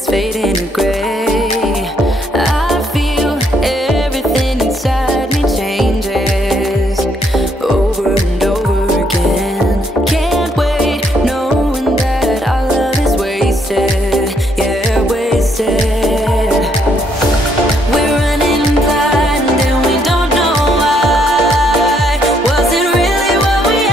it's fading to gray.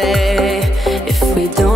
say if we don't